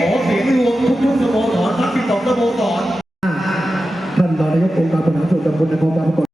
ขอเสียงรวมทุกทุกสโมสรทั้ง12สโมสรท่านรองนายกองค์การบริหารส่วนตำบลในคลองบางปรากฏ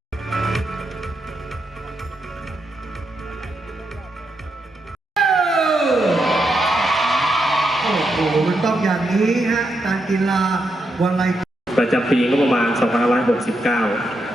โอ้โหมันต้องอย่างนี้ฮะการกีฬาวันไรประจำปีก็ประมาณ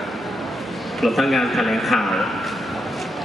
2569รวมทั้งงานแถลงข่าว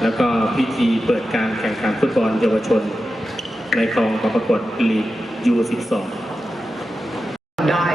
แล้วก็พิธีเปิดการแข่งขันฟุตบอลเยาวชน ในคลองประกวดลีก U12 ได้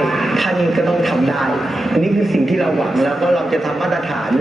ท่านก็ต้องทำได้ อันนี้คือสิ่งที่เราหวังแล้วก็เราจะทำมาตรฐาน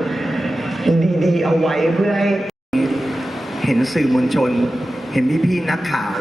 ดีๆ เอาไว้เพื่อให้เห็นสื่อมวลชน เห็นพี่ๆนักข่าว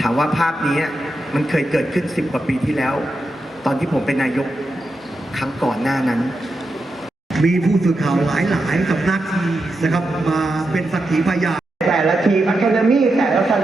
ถามว่าภาพนี้มันเคยเกิดขึ้นสิบกว่าปีที่แล้ว ตอนที่ผมเป็นนายกครั้งก่อนหน้านั้น มีผู้สื่อข่าวหลายหลายๆสำนักนะครับมา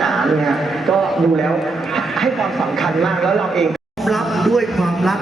นาเนี่ยก็ดูแล้วให้ความสำคัญมากแล้วเราเองรับด้วยความรัก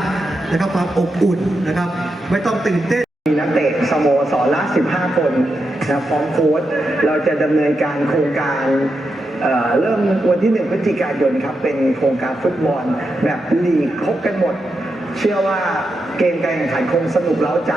นะครับความอบอุ่นนะครับ ไม่ต้องตื่นเต้นมีนักเตะสโมสรละ 15 คนนะพร้อมโค้ชเราจะดำเนินการโครงการเอ่อเริ่มวันที่ 1 พฤศจิกายนครับ เป็นโครงการฟุตบอลแบบลีกครบกันหมด เชื่อว่าเกมการแข่งขันคงสนุกเล้าใจ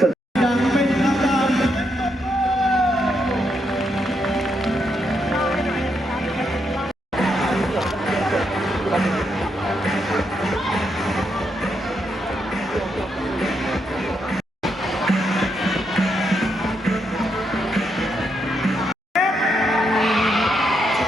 สุด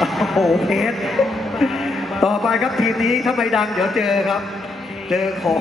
โอ้โหเพชรต่อไปครับทีมนี้ถ้าไม่ดังเดี๋ยวเจอครับ เจอของ